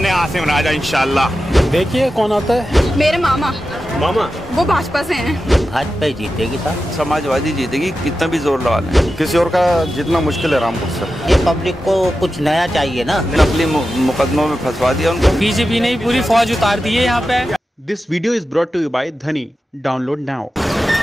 ने आसिम राजा इंशाल्लाह। देखिए कौन आता है। मेरे मामा। मामा? वो भाजपा से हैं। भाजपा ही जीतेगी साहब। समाजवादी जीतेगी कितना भी ज़ोर लगा लें किसी और का जितना मुश्किल है रामपुर से। ये पब्लिक को कुछ नया चाहिए ना। नकली मुकदमों में फंसवा दिया उनको। बीजेपी ने पूरी फौज उतार दी है यहाँ पे। This video is brought to you by Dhani. Download now.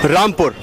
Rampur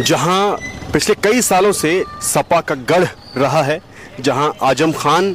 जहाँ पिछले कई सालों से सपा का गढ़ रहा है जहाँ आज़म खान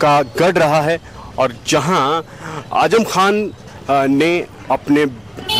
का गढ़ रहा है और जहाँ आज़म खान ने अपने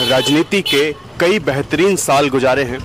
राजनीति के कई बेहतरीन साल गुजारे हैं,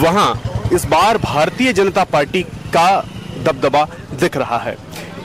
वहाँ इस बार भारतीय जनता पार्टी का दबदबा दिख रहा है।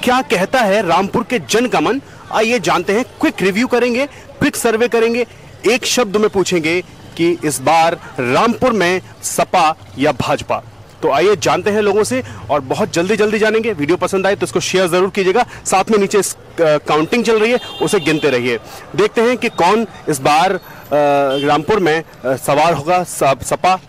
क्या कहता है रामपुर के जन का मन? आइए जानते हैं, क्विक रिव्यू करेंगे, क्विक सर्वे करेंगे, एक शब्द में पूछेंगे कि इस बार रामपुर में सपा या भाजपा? तो आइए जानते हैं लोगों से और बहुत जल्दी जल्दी जानेंगे। वीडियो पसंद आए तो इसको शेयर ज़रूर कीजिएगा। साथ में नीचे काउंटिंग चल रही है उसे गिनते रहिए। देखते हैं कि कौन इस बार रामपुर में सवार होगा सपा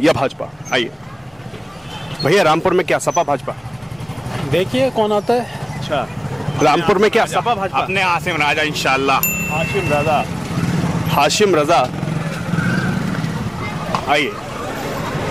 या भाजपा? आइए। भैया रामपुर में क्या सपा भाजपा? देखिए कौन आता है। अच्छा। रामपुर में क्या सपा भाजपा? अपने आसिम राजा इंशाल्लाह। हाशिम रजा। हाशिम रजा। आइए।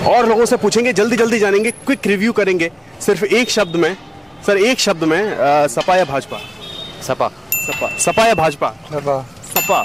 और लोगों से पूछेंगे जल्दी जल्दी जानेंगे क्विक रिव्यू करेंगे। सिर्फ़ एक शब्द में सर एक शब्द में अ, सपा या भाजपा? सपा। सपा। सपा या भाजपा? सपा। सपा।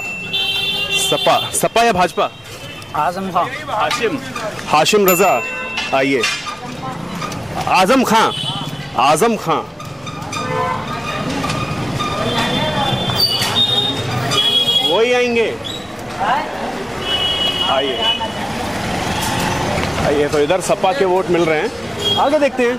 सपा। सपा या भाजपा? आज़म खान हाशिम। हाशिम रजा। आइए। आज़म खां। आज़म खां। वही आएँगे। आइए। आइए तो इधर सपा के वोट मिल रहे हैं। आगे देखते हैं।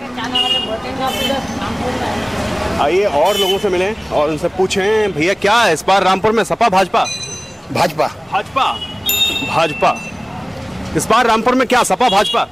आइए और लोगों से मिलें और उनसे पूछें भैया क्या है इस बार रामपुर में सपा भाजपा? भाजपा। भाजपा। भाजपा। इस बार रामपुर में क्या सपा भाजपा?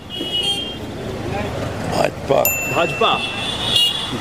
भाजपा। भाजपा।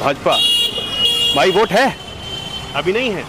भाजपा। भाई वोट है? अभी नहीं है।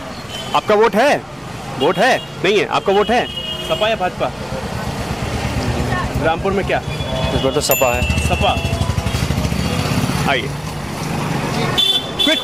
आपका वोट है? वोट है? नहीं है। आपका वोट है? सपा या भाजपा? रामपुर में क्या? इस बार तो सपा है। सपा। आइए। क्विक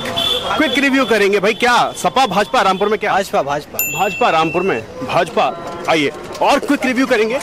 क्विक रिव्यू करेंगे भाई क्या? सपा भाजपा रामपुर में क्या? भाजपा भाजपा। भाजपा रामपुर में? भाजपा। आइए और क्विक रिव्यू करेंगे।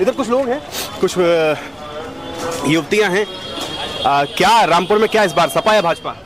इधर कुछ लोग हैं कुछ युवतियाँ हैं। अ, क्या रामपुर में क्या इस बार सपा या भाजपा?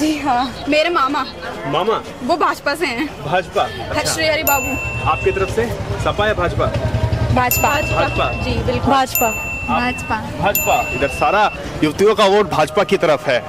जी हाँ मेरे मामा। मामा? वो भाजपा से हैं। भाजपा। श्री हरि बाबू आपकी तरफ़ से सपा या भाजपा? भाजपा। भाजपा। जी बिल्कुल। भाजपा। भाजपा। भाजपा। इधर सारा युवतियों का वोट भाजपा की तरफ़ है।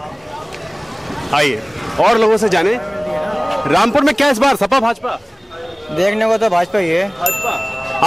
आइए और लोगों से जाने। रामपुर में क्या इस बार? सपा भाजपा? देखने को तो भाजपा ही है। भाजपा।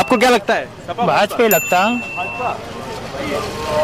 आपको क्या लगता है? भाजपा? ही लगता।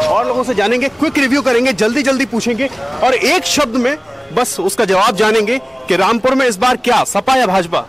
और लोगों से जानेंगे क्विक रिव्यू करेंगे जल्दी जल्दी पूछेंगे और एक शब्द में बस उसका जवाब जानेंगे कि रामपुर में इस बार क्या सपा या भाजपा?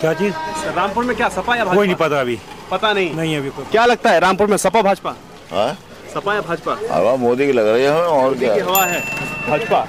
क्या चीज़? रामपुर में क्या सपा या भाजपा? कोई नहीं पता अभी। पता नहीं। नहीं अभी कोई क्या लगता है रामपुर में सपा भाजपा? हाँ? सपा या भाजपा? हवा मोदी की लग रही है और मोदी की क्या हवा है। भाजपा।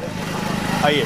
आइए।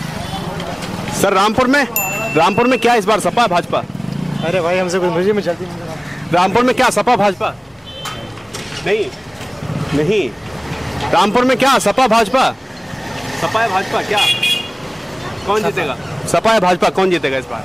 सर रामपुर में? रामपुर में क्या इस बार सपा भाजपा? अरे भाई हमसे कुछ मर्ज़ी में चलती रामपुर में क्या सपा भाजपा? नहीं। नहीं। रामपुर में क्या सपा भाजपा? सपा या भाजपा क्या? कौन जीतेगा? सपा या भाजपा कौन जीतेगा इस बार?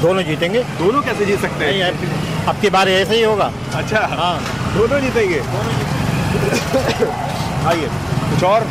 दोनों जीतेंगे। दोनों कैसे जीत सकते हैं? अब की बार ऐसा ही होगा। अच्छा हाँ। दोनों जीतेंगे। आइए कुछ और?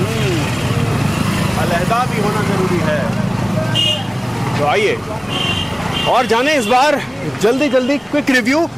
हम्म, अलहदा भी होना ज़रूरी है। तो आइए और जाने इस बार जल्दी जल्दी क्विक रिव्यू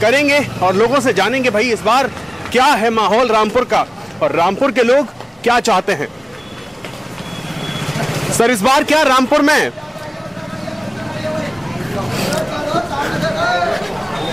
करेंगे और लोगों से जानेंगे भाई इस बार क्या है माहौल रामपुर का। और रामपुर के लोग क्या चाहते हैं? सर इस बार क्या रामपुर में?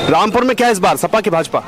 रामपुर में क्या इस बार? सपा की भाजपा?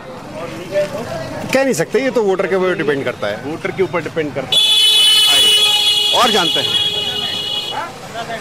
कह नहीं सकते ये तो वोटर के ऊपर डिपेंड करता है। वोटर के ऊपर डिपेंड करता है। और जानते हैं।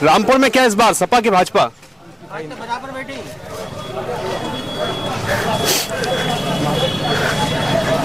रामपुर में क्या इस बार? सपा की भाजपा?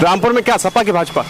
रामपुर में क्या? सपा की भाजपा?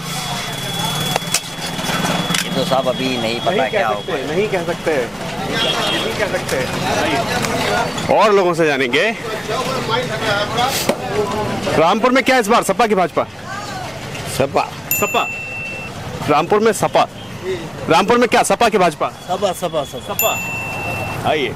तो सब अभी नहीं पता नहीं क्या होगा। नहीं कह सकते नहीं कह सकते। और लोगों से जानेंगे। रामपुर में क्या इस बार? सपा की भाजपा? सपा। सपा। रामपुर में सपा। रामपुर में क्या? सपा की भाजपा। सपा सपा सपा। सपा। आइए।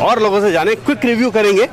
और लोगों से जाने क्विक रिव्यू करेंगे।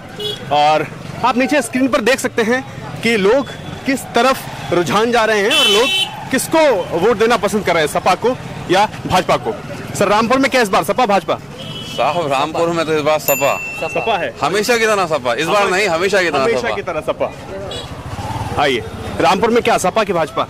और आप नीचे स्क्रीन पर देख सकते हैं कि लोग किस तरफ़ रुझान जा रहे हैं और लोग किसको वोट देना पसंद कर रहे हैं सपा को या भाजपा को? सर रामपुर में क्या इस बार सपा भाजपा? साहब रामपुर में तो इस बार सपा। सपा है। हमेशा की तरह सपा इस बार नहीं हमेशा की तरह हमेशा की तरह सपा। आइए रामपुर में क्या सपा की भाजपा?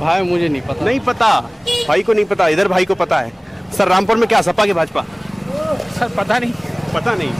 भाई मुझे नहीं पता। नहीं पता भाई को नहीं पता इधर भाई को पता है। सर रामपुर में क्या सपा की भाजपा? सर पता नहीं। पता नहीं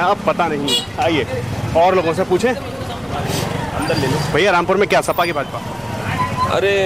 आप पता नहीं। आइए और लोगों से पूछें। अंदर ले लो। भैया रामपुर में क्या सपा की भाजपा? अरे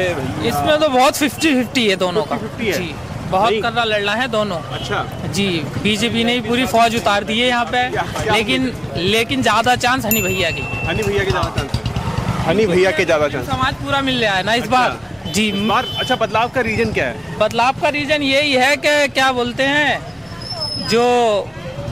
इसमें तो बहुत फिफ्टी फिफ्टी है दोनों का। जी बहुत। करना लड़ना है दोनों। अच्छा। जी बीजेपी ने ही पूरी फौज उतार दी है यहाँ पे। लेकिन लेकिन ज़्यादा चांस हनी भैया की। हनी भैया के ज़्यादा चांस हनी भैया के ज़्यादा चांस समाज पूरा मिल रहा है ना इस बार। जी। बार अच्छा बदलाव का रीजन क्या है? बदलाव का रीजन यही है कि क्या बोलते हैं जो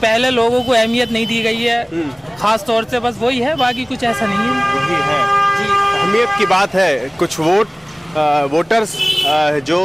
पहले लोगों को अहमियत नहीं दी गई है खास तौर से बस वही है बाकी कुछ ऐसा नहीं है। है। अहमियत की बात है। कुछ वोट वोटर्स जो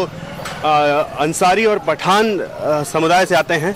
अंसारी और पठान समुदाय से आते हैं।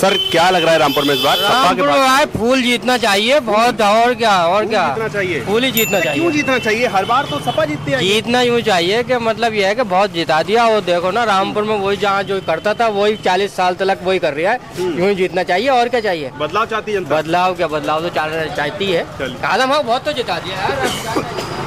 सर क्या लग रहा है रामपुर में इस बार? के बाद फूल जीतना चाहिए बहुत और क्या और क्या? जीतना चाहिए। फूल ही जीतना चाहिए क्यों जीतना चाहिए? हर बार तो सपा जीतती है। जीतना यूँ चाहिए कि मतलब ये है कि बहुत जिता दिया। वो देखो ना रामपुर में वही जहाँ जो करता था वही चालीस साल तक वही कर रहा है। यूँ ही जीतना चाहिए और क्या चाहिए? बदलाव चाहती है बदलाव क्या? बदलाव तो चाहती है। कादम हाँ बहुत तो जिता दिया यार।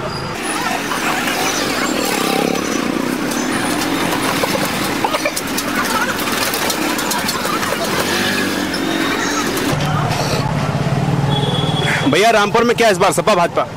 भैया रामपुर में क्या इस बार सपा भाजपा?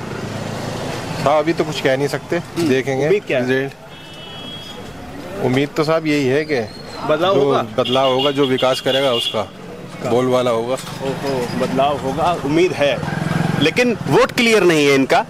हाँ अभी तो कुछ कह नहीं सकते। देखेंगे। उम्मीद रिज़ल्ट उम्मीद तो साहब यही है कि बदलाव होगा? बदलाव होगा जो विकास करेगा उसका। बोल वाला होगा। ओहो बदलाव होगा उम्मीद है। लेकिन वोट क्लियर नहीं है इनका।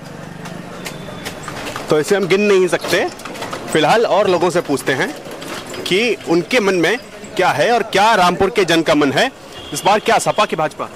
तो इसे हम गिन नहीं सकते। फ़िलहाल और लोगों से पूछते हैं कि उनके मन में क्या है और क्या रामपुर के जन का मन है। इस बार क्या सपा की भाजपा?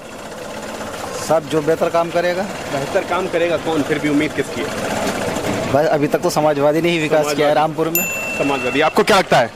सब जो बेहतर काम करेगा? बेहतर काम करेगा कौन? फिर भी उम्मीद किसकी है? बस अभी तक तो समाजवादी ने ही विकास किया है रामपुर में। समाजवादी। आपको क्या लगता है?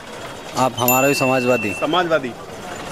आप हमारा भी समाजवादी। समाजवादी।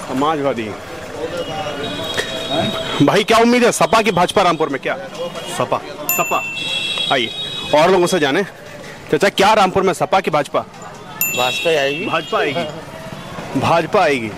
समाजवादी। भाई क्या उम्मीद है? सपा की भाजपा रामपुर में क्या? सपा। सपा। आइए और लोगों से जाने। चाचा क्या रामपुर में सपा की भाजपा? भाजपा आएगी। भाजपा आएगी। भाजपा आएगी।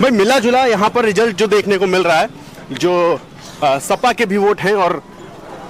भाई मिला जुला यहाँ पर रिज़ल्ट जो देखने को मिल रहा है जो सपा के भी वोट हैं और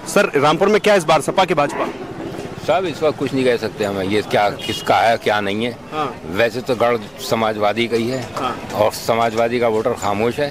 सर रामपुर में क्या इस बार सपा के भाजपा? साहब इस वक्त कुछ नहीं कह सकते हम ये क्या किसका है क्या नहीं है। हाँ। वैसे तो गढ़ समाजवादी का ही है हाँ। और समाजवादी का वोटर खामोश है।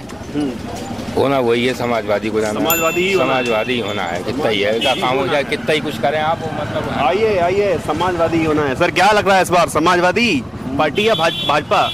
होना वही है समाजवादी को जाना। समाजवादी ही समाजवादी ही होना है कितना ही है क्या खामोश है कितना ही कुछ करें आप मतलब आइए आइए समाजवादी ही होना है। सर क्या लग रहा है इस बार समाजवादी पार्टी या भाजपा?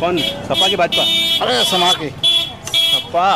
कौन सपा की भाजपा? अरे समा के। सपा।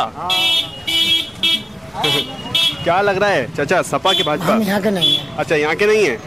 क्या लग रहा है चाचा सपा की भाजपा? यहाँ के नहीं है। अच्छा यहाँ के नहीं है?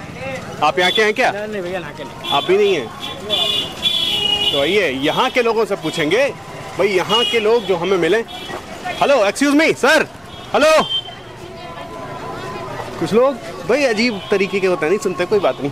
आप यहाँ के हैं क्या? नहीं भैया यहाँ के नहीं। आप भी नहीं हैं? तो आइए यहाँ के लोगों से पूछेंगे भाई यहाँ के लोग जो हमें मिले। Hello excuse me sir hello कुछ लोग भाई अजीब तरीके के होते हैं नहीं सुनते कोई बात नहीं।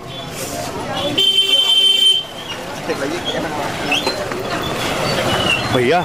भैया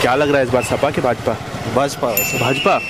क्या लग रहा है इस बार सपा की भाजपा? भाजपा। भाजपा?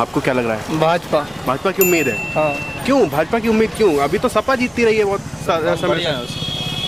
आपको क्या लग रहा है? भाजपा। भाजपा की उम्मीद है? हाँ। क्यों? भाजपा की उम्मीद क्यों? अभी तो सपा जीतती रही है बहुत समय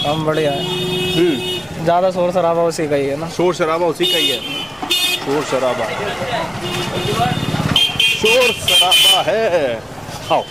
हम बढ़िया है। हम्म, ज़्यादा शोर शराबा उसी का ही है ना? शोर शराबा उसी का ही है। शोर शराबा। शोर शराबा है। आओ।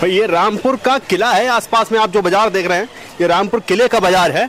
भाई ये रामपुर का किला है आसपास में आप जो बाज़ार देख रहे हैं ये रामपुर किले का बाज़ार है।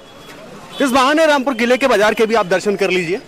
इस बहाने रामपुर किले के बाज़ार के भी आप दर्शन कर लीजिए।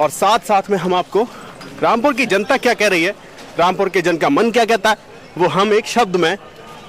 और साथ साथ में हम आपको रामपुर की जनता क्या कह रही है रामपुर के जन का मन क्या कहता है वो हम एक शब्द में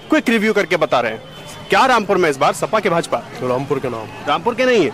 क्विक रिव्यू करके बता रहे हैं। क्या रामपुर में इस बार सपा के भाजपा? रामपुर के नाम। रामपुर के नहीं है।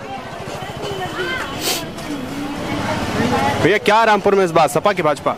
भैया क्या रामपुर में इस बार सपा की भाजपा?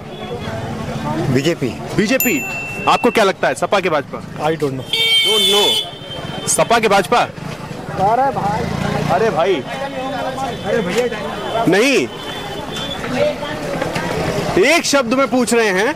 बीजेपी। बीजेपी। आपको क्या लगता है सपा के Bhajpa? I don't know don't know Sapa के भाजपा? अरे भाई। अरे भैया नहीं। एक शब्द में पूछ रहे हैं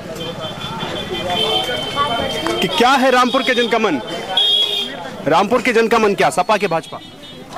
कि क्या है रामपुर के जन का मन रामपुर के जन का मन क्या? सपा के भाजपा?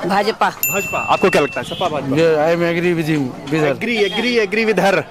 भाजपा। भाजपा। आपको क्या लगता है? Sapa Bhajpa? I am agree with him agree agree agree with her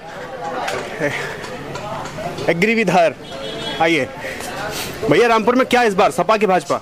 agree with her आइए। भैया रामपुर में क्या इस बार? सपा के भाजपा?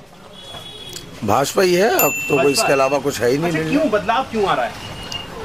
भाजपा ही है अब तो कोई इसके अलावा कुछ है ही नहीं अच्छा, क्यों? बदलाव क्यों आ रहा है?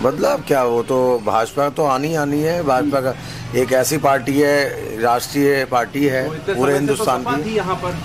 बदलाव क्या वो तो भाजपा तो आनी ही आनी है। भाजपा का एक ऐसी पार्टी है राष्ट्रीय पार्टी है पूरे हिंदुस्तान तो की। थी यहाँ पर।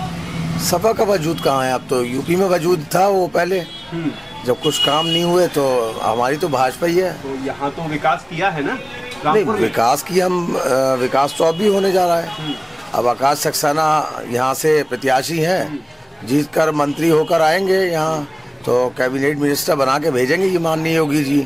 सपा का वजूद कहाँ है? अब तो यूपी में वजूद था वो पहले। हम्म। जब कुछ काम नहीं हुए तो हमारी तो भाजपा ही है। तो यहाँ तो विकास किया है ना? नहीं विकास की हम विकास तो अब भी होने जा रहा है। हम्म। अब आकाश सक्सेना यहाँ से प्रत्याशी हैं। जीत कर मंत्री होकर आएँगे यहाँ तो कैबिनेट मिनिस्टर बना के भेजेंगे ये माननीय योगी जी।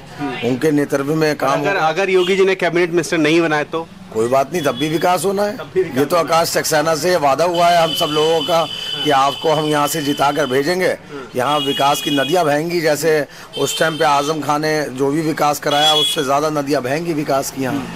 उनके नेतृत्व में काम अगर अगर योगी जी ने कैबिनेट मिनिस्टर नहीं बनाए तो? कोई बात नहीं तब भी विकास होना है। विकास ये तो आकाश सक्सेना से वादा हुआ है हम सब लोगों का कि आपको हम यहाँ से जिता कर भेजेंगे। यहाँ विकास की नदियाँ बहेंगी जैसे उस टाइम पे आज़म खान ने जो भी विकास कराया उससे ज़्यादा नदियाँ बहेंगी विकास की यहाँ।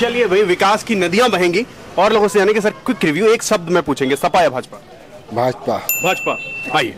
चलिए भाई विकास की नदियाँ बहेंगी। और लोगों से यानी कि सर क्विक रिव्यू एक शब्द में पूछेंगे सपा या भाजपा? भाजपा। भाजपा। आइए।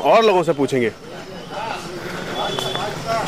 और लोगों से पूछेंगे।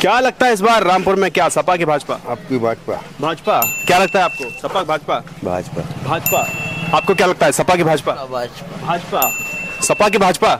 क्या लगता है इस बार रामपुर में क्या? सपा की भाजपा? आपकी भाजपा। भाजपा। क्या लगता है आपको? सपा भाजपा? भाजपा। भाजपा। आपको क्या लगता है? सपा की भाजपा? भाजपा। सपा की भाजपा?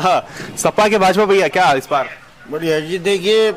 हाँ, सपा के भाजपा भैया क्या इस बार? बढ़िया जी। देखिए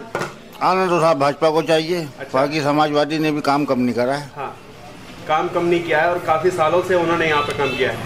आनंद तो साहब भाजपा को चाहिए। बाकी समाजवादी ने भी काम कम नहीं करा है। हाँ। काम कम नहीं किया है और काफ़ी सालों से उन्होंने यहाँ पे काम किया है।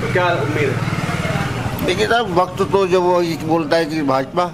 तो क्या उम्मीद है? देखिए साहब वक्त तो जब वो ये बोलता है कि भाजपा।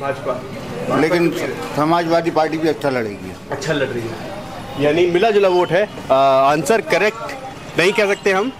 भाजपा। लेकिन समाजवादी पार्टी भी अच्छा लड़ेगी। अच्छा लड़ रही है। यानी मिला जुला वोट है। आ, आंसर करेक्ट नहीं कह सकते हम।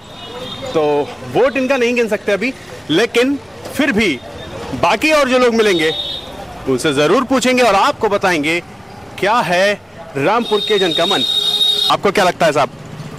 तो वोट इनका नहीं गिन सकते अभी। लेकिन फिर भी बाकी और जो लोग मिलेंगे उनसे ज़रूर पूछेंगे और आपको बताएँगे क्या है रामपुर के जन का मन। आपको क्या लगता है साहब?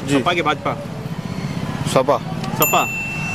सपा के भाजपा। सपा। सपा।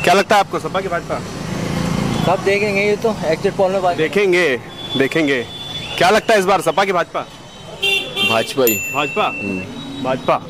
क्या लगता है आपको सपा की भाजपा। सब देखेंगे ये तो एग्जिट पोल में देखेंगे देखेंगे। क्या लगता है इस बार सपा की भाजपा? भाजपा ही। भाजपा। भाजपा।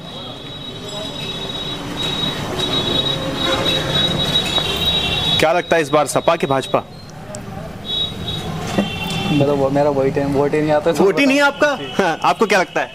क्या लगता है इस बार सपा की भाजपा? मेरा वो- मेरा वोट है वोट ही नहीं आता तो वोट ही नहीं है आपका? हाँ, आपको क्या लगता है?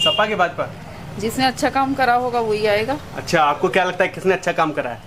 सपा की भाजपा। जिसने अच्छा काम करा होगा वही आएगा। अच्छा आपको क्या लगता है किसने अच्छा काम करा है?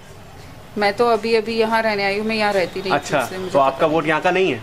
मैं तो अभी अभी यहाँ रहने आई हूँ मैं यहाँ रहती नहीं अच्छा तो आपका वोट यहाँ का नहीं है?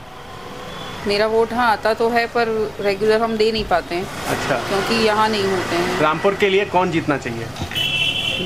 मेरा वोट हाँ आता तो है पर रेगुलर हम दे नहीं पाते हैं अच्छा। क्योंकि यहाँ नहीं होते हैं। रामपुर के लिए कौन जीतना चाहिए?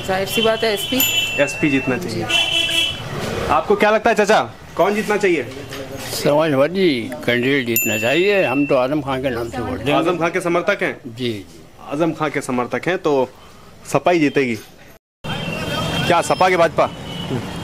ज़ाहिर सी बात है एसपी एसपी जीतना चाहिए। आपको क्या लगता है चाचा कौन जीतना चाहिए? समाजवादी कैंडिडेट जीतना चाहिए। हम तो आज़म खान के नाम से वोट आज़म खान के समर्थक हैं? जी। आज़म खां के समर्थक हैं तो सपा ही जीतेगी। क्या सपा के भाजपा?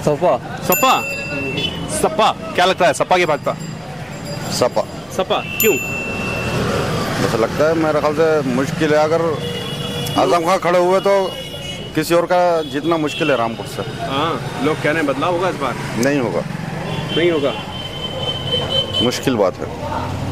सपा। सपा? सपा। क्या लगता है सपा की भाजपा? सपा। सपा। क्यों? ऐसा लगता है मेरे ख्याल से मुश्किल है। अगर आज़म खां खड़े हुए तो किसी और का जीतना मुश्किल है रामपुर से। हाँ लोग कह रहे हैं बदलाव होगा इस बार? नहीं होगा। नहीं होगा? मुश्किल बात है।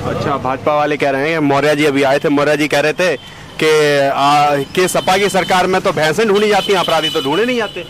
अच्छा भाजपा वाले कह रहे हैं मौर्य जी अभी आए थे मौर्य जी कह रहे थे कि आ, कि सपा की सरकार में तो भैंसें ढूंढी जाती हैं अपराधी तो ढूंढे नहीं जाते।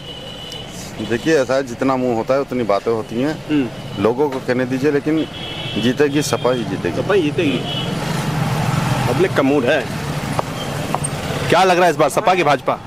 देखिए ऐसा है जितना मुँह होता है उतनी बातें होती हैं। लोगों को कहने दीजिए लेकिन जीतेगी सपा ही जीतेगी। सपा ही जीतेगी। पब्लिक का मूड है। क्या लग रहा है इस बार सपा की भाजपा?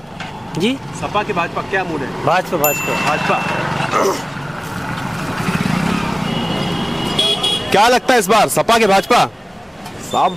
जी? सपा की भाजपा क्या मूड है? भाजपा भाजपा। भाजपा। क्या लगता है इस बार सपा के भाजपा? साहब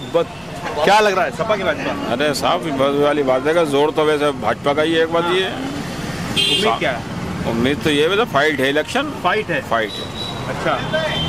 क्या लग रहा है? सपा की भाजपा? अरे बस वाली बात है ज़ोर तो वैसे भाजपा का ही एक बात ये। उम्मीद क्या है? उम्मीद तो ये वैसे फाइट है इलेक्शन फाइट है? फाइट है। अच्छा।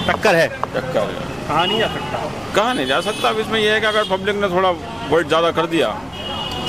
टक्कर है? टक्कर है। कहा नहीं जा सकता? कहा नहीं जा सकता? अब इसमें यह है कि अगर पब्लिक ने थोड़ा वोट ज़्यादा कर दिया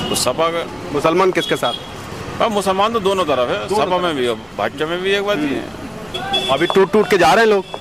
तो सपा का मुसलमान किसके साथ? अब मुसलमान तो दोनों तरफ़ है। सपा में भी और भाजपा में भी एक बात ये है। अभी टूट टूट के जा रहे हैं लोग।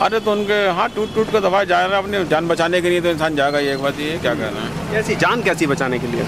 अरे तो उनके हाँ टूट टूट के दफ़ा जा रहे हैं अपनी जान बचाने के लिए तो इंसान जाएगा ये एक बात ये है, क्या कहना है? ऐसी जान कैसी बचाने के लिए?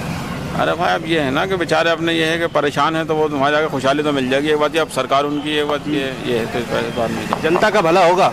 अरे भाई अब ये है ना कि बेचारे अपने ये है कि परेशान है तो वो वहाँ जाकर खुशहाली तो मिल जाएगी एक बात ये अब सरकार उनकी एक बात ये ये है तो इस बात नहीं जनता का भला होगा?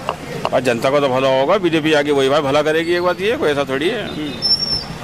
और जनता का तो भला होगा बीजेपी आगे वही भाई भला करेगी एक बात ये कोई ऐसा थोड़ी है?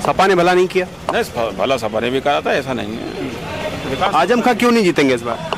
सपा ने भला नहीं किया? नहीं भला सपा ने भी करा था ऐसा नहीं है। आज़म खां क्यों नहीं जीतेंगे इस बार?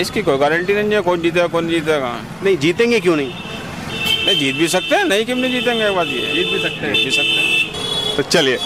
इसकी कोई गारंटी नहीं है कौन जीतेगा कौन जीतेगा? नहीं जीतेंगे क्यों नहीं? नहीं जीत भी सकते हैं नहीं क्यों नहीं जीतेंगे एक बात ये जीत भी सकते हैं। जीत भी सकते हैं। तो चलिए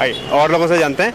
आइए और लोगों से जानते हैं।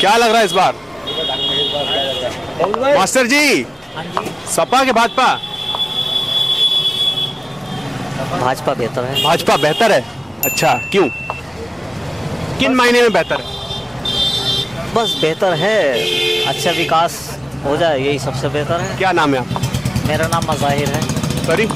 क्या लग रहा है इस बार? मास्टर जी सपा के भाजपा? भाजपा बेहतर है। भाजपा बेहतर है? अच्छा क्यों? किन मायने में बेहतर है? बस बेहतर है अच्छा विकास हो जाए यही सबसे बेहतर है। क्या नाम है आपका? मेरा नाम मज़ाहिर है। सॉरी?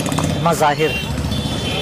मज़ाहिर।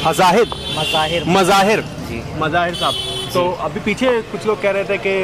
हजाहिद मज़ाहिर। मज़ाहिर। जी। मज़ाहिर साहब। तो अभी पीछे कुछ लोग कह रहे थे कि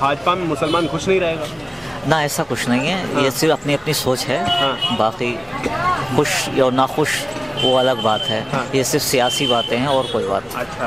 भाजपा में मुसलमान खुश नहीं रहेगा। ना ऐसा कुछ नहीं है। हाँ। ये सिर्फ़ अपनी अपनी सोच है। हाँ। बाकी खुश या नाखुश वो अलग बात है। हाँ। ये सिर्फ़ सियासी बातें हैं और कोई बात अच्छा।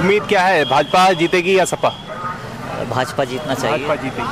उम्मीद क्या है भाजपा जीतेगी या सपा? भाजपा जीतना चाहिए। भाजपा जीतेगी।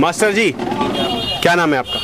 मास्टर जी क्या नाम है आपका?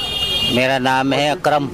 मेरा नाम है अक्रम।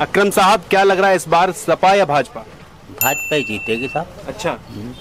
अक्रम साहब क्या लग रहा है इस बार सपा या भाजपा? भाजपा ही जीतेगी साहब। अच्छा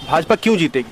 भाजपा क्यों जीतेगी?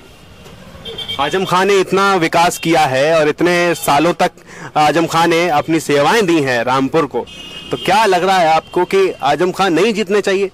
आज़म खान ने इतना विकास किया है और इतने सालों तक आज़म खान ने अपनी सेवाएँ दी हैं रामपुर को तो क्या लग रहा है आपको कि आज़म खान नहीं जीतने चाहिए?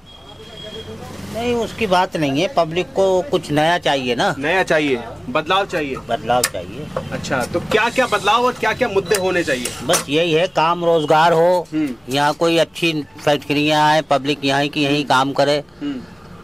नहीं उसकी बात नहीं है। पब्लिक को कुछ नया चाहिए ना? नया चाहिए। बदलाव चाहिए। बदलाव चाहिए। अच्छा तो क्या क्या बदलाव और क्या क्या मुद्दे होने चाहिए? बस यही है काम रोज़गार हो हम्म। यहाँ कोई अच्छी फैक्ट्रियाँ आए पब्लिक यहाँ की यही काम करे। हम्म।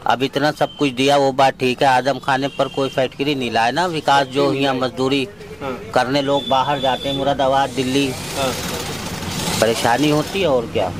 अब इतना सब कुछ दिया वो बात ठीक है। आदम खाने पर कोई फैक्ट्री नहीं लाए ना विकास जो यहाँ मजदूरी हाँ। करने लोग बाहर जाते हैं मुरादाबाद दिल्ली। हाँ। परेशानी होती है और क्या?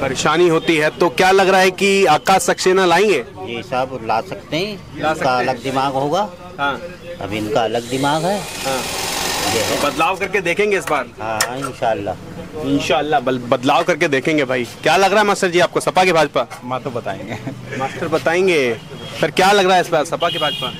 परेशानी होती है तो क्या लग रहा है कि आकाश सक्सेना लाएँगे? ये सब ला सकते हैं। ला इनका सकते हैं। अलग दिमाग होगा। हाँ। अब इनका अलग दिमाग है। हाँ। तो बदलाव करके देखेंगे इस बार? हाँ इंशाल्लाह। इंशाल्लाह बल- बदलाव करके देखेंगे भाई। क्या लग रहा है मास्टर जी आपको सपा के भाजपा? माँ तो बताएँगे। मास्टर बताएँगे। सर क्या लग रहा है इस बार सपा के भाजपा?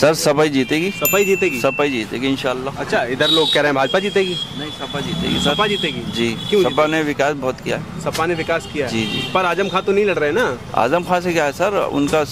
सर सपा जीतेगी। ही जीतेगी? सपा जीतेगी इंशाल्लाह। अच्छा इधर लोग कह रहे हैं भाजपा जीतेगी? नहीं सपा जीतेगी सपा जीतेगी? जी क्यों सपा ने विकास बहुत किया सपा ने विकास किया जी, जी। पर आज़म खान तो नहीं लड़ रहे ना? आज़म खान से क्या है सर? उनका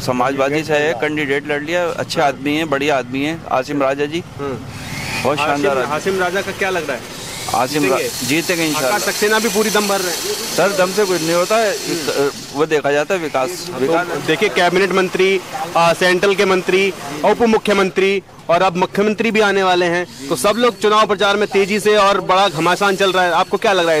समाजवादी से है कैंडिडेट लड़ लिया अच्छे आदमी है बढ़िया आदमी है। आसिम राजा जी। बहुत शानदार। हाशिम राजा का क्या लग रहा है? आसिम जीतेंगे? इंशाल्लाह। सक्सेना भी पूरी दम भर रहे हैं। सर दम से कुछ नहीं होता है। वो देखा जाता है विकास विकास। तो देखिए कैबिनेट मंत्री आ, सेंट्रल के मंत्री उप मुख्यमंत्री और अब मुख्यमंत्री भी आने वाले हैं। तो सब लोग चुनाव प्रचार में तेज़ी से और बड़ा घमासान चल रहा है। आपको क्या लग रहा है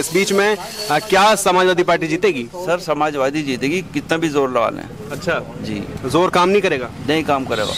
इस बीच में आ, क्या समाजवादी पार्टी जीतेगी? सर समाजवादी जीतेगी कितना भी ज़ोर लगा लें। अच्छा। जी। ज़ोर काम नहीं करेगा? नहीं काम करेगा।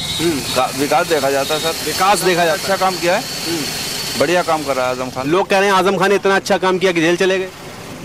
का- विकास देखा जाता है सर। विकास देखा जाता अच्छा काम किया है। बढ़िया काम कर रहा है आज़म खान। लोग कह रहे हैं आज़म खान ने इतना अच्छा काम किया कि जेल चले गए।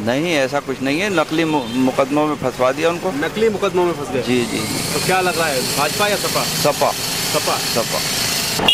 नहीं ऐसा कुछ नहीं है। नकली मुकदमों में फंसवा दिया उनको। नकली मुकदमों में फंस गए? जी जी। तो क्या लग रहा है भाजपा या सपा? सपा। सपा। सपा।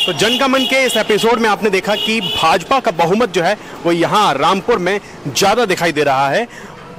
तो जन का मन के इस एपिसोड में आपने देखा कि भाजपा का बहुमत जो है वो यहाँ रामपुर में ज़्यादा दिखाई दे रहा है।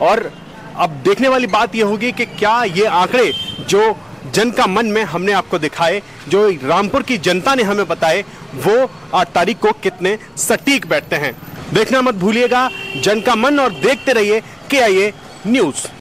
और अब देखने वाली बात यह होगी कि क्या ये आंकड़े जो जन का मन में हमने आपको दिखाए, जो रामपुर की जनता ने हमें बताए, वो आठ तारीख को कितने सटीक बैठते हैं। देखना मत भूलिएगा जन का मन और देखते रहिए के आई न्यूज़